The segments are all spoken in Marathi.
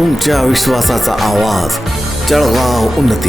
तुमच्या विश्वासाचा आवाज. जळगाव उन्नती.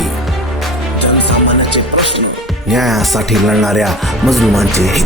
जनसामान्याचे प्रश्न न्यायासाठी लढणाऱ्या मजलुमांचे हित.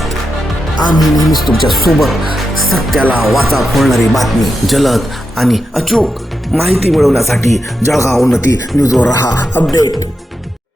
आम्ही नेहमीच तुमच्यासोबत सत्याला वाचा फोडणारी बातमी जलद आणि अचूक माहिती मिळवण्यासाठी जळगाव उन्नती न्यूजवर रहा अपडेट.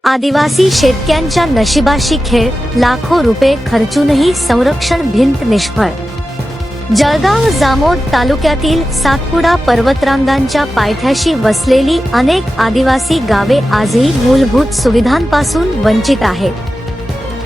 आदिवासी शेतक्यांच्या नशिबाशी खेळ लाखो रुपये खर्चूनही संरक्षण भिंत निष्फळ. जळगाव जामोद तालुक्यातील सातपुडा पर्वतरांगांच्या पायथ्याशी वसलेली अनेक आदिवासी गावे आजही मूलभूत सुविधांपासून वंचित आहेत.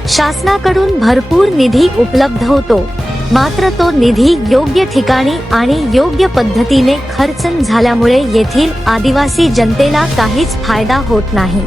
शासनाकडून भरपूर निधी उपलब्ध होतो. मात्र तो निधी योग्य ठिकाणी आणि योग्य पद्धतीने खर्च झाल्यामुळे येथील आदिवासी जनतेला काहीच फायदा होत नाही.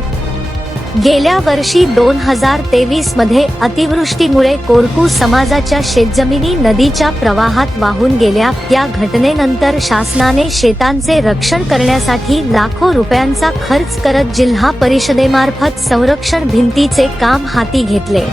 गेल्या वर्षी दोन हजार तेवीसमध्ये अतिवृष्टीमुळे कोरकू समाजाच्या शेतजमिनी नदीच्या प्रवाहात वाहून गेल्या. या घटनेनंतर शासनाने शेतांचे रक्षण करण्यासाठी लाखो रुपयांचा खर्च करत जिल्हा परिषदेमार्फत संरक्षण भिंतीचे काम हाती घेतले.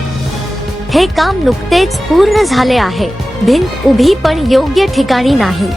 हे काम नुकतेच पूर्ण झाले आहे. भिंत उभी पण योग्य ठिकाणी नाही.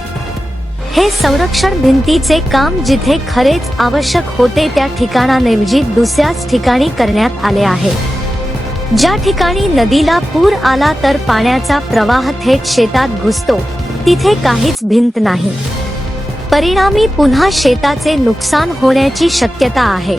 हे संरक्षण भिंतीचे काम जिथे खरेच आवश्यक होते त्या ठिकाणाऐवजी दुसऱ्याच ठिकाणी करण्यात आले आहे. ज्या ठिकाणी नदीला पूर आला तर पाण्याचा प्रवाह थेट शेतात घुसतो तिथे काहीच भिंत नाही. परिणामी पुन्हा शेताचे नुकसान होण्याची शक्यता आहे.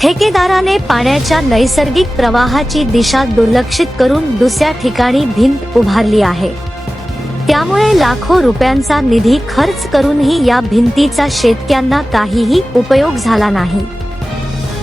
ठेकेदाराने पाण्याच्या नैसर्गिक प्रवाहाची दिशा दुर्लक्षित करून दुसऱ्या ठिकाणी भिंत उभारली आहे. त्यामुळे लाखो रुपयांचा निधी खर्च करूनही या भिंतीचा शेतकऱ्यांना काहीही उपयोग झाला नाही.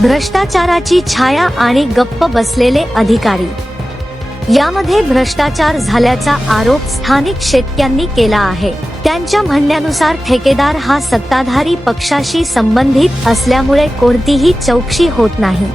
भ्रष्टाचाराची छाया आणि गप्प बसलेले अधिकारी. यामध्ये भ्रष्टाचार झाल्याचा आरोप स्थानिक शेतकऱ्यांनी केला आहे. त्यांच्या म्हणण्यानुसार ठेकेदार हा सत्ताधारी पक्षाशी संबंधित असल्यामुळे कोणतीही चौकशी होत नाही.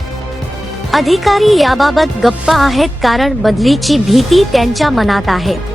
अधिकारी याबाबत गप्प आहेत कारण बदलीची भीती त्यांच्या मनात आहे.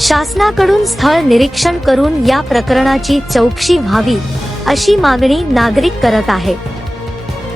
शासनाकडून स्थळ निरीक्षण करून या प्रकरणाची चौकशी व्हावी अशी मागणी नागरिक करत आहे.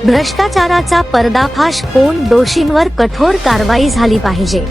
भ्रष्टाचाराचा पर्दाफाश होऊन दोषींवर कठोर कारवाई झाली पाहिजे.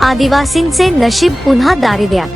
आदिवासींचे नशीब पुन्हा दारिद्र्यात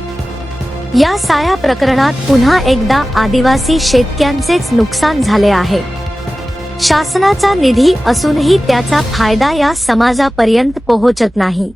या साया प्रकरणात पुन्हा एकदा आदिवासी शेतक्यांचेच नुकसान झाले आहे. शासनाचा निधी असूनही त्याचा फायदा या समाजापर्यंत पोहोचत नाही.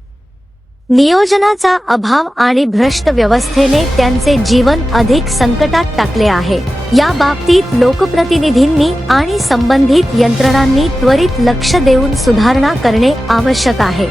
नियोजनाचा अभाव आणि भ्रष्ट व्यवस्थेने त्यांचे जीवन अधिक संकटात टाकले आहे. या बाबतीत लोकप्रतिनिधींनी आणि संबंधित यंत्रणांनी त्वरित लक्ष देऊन सुधारणा करणे आवश्यक आहे.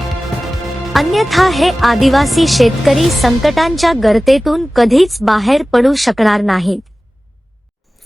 अन्यथा हे आदिवासी शेतकरी संकटांच्या गर्तेतून कधीच बाहेर पडू शकणार नाहीत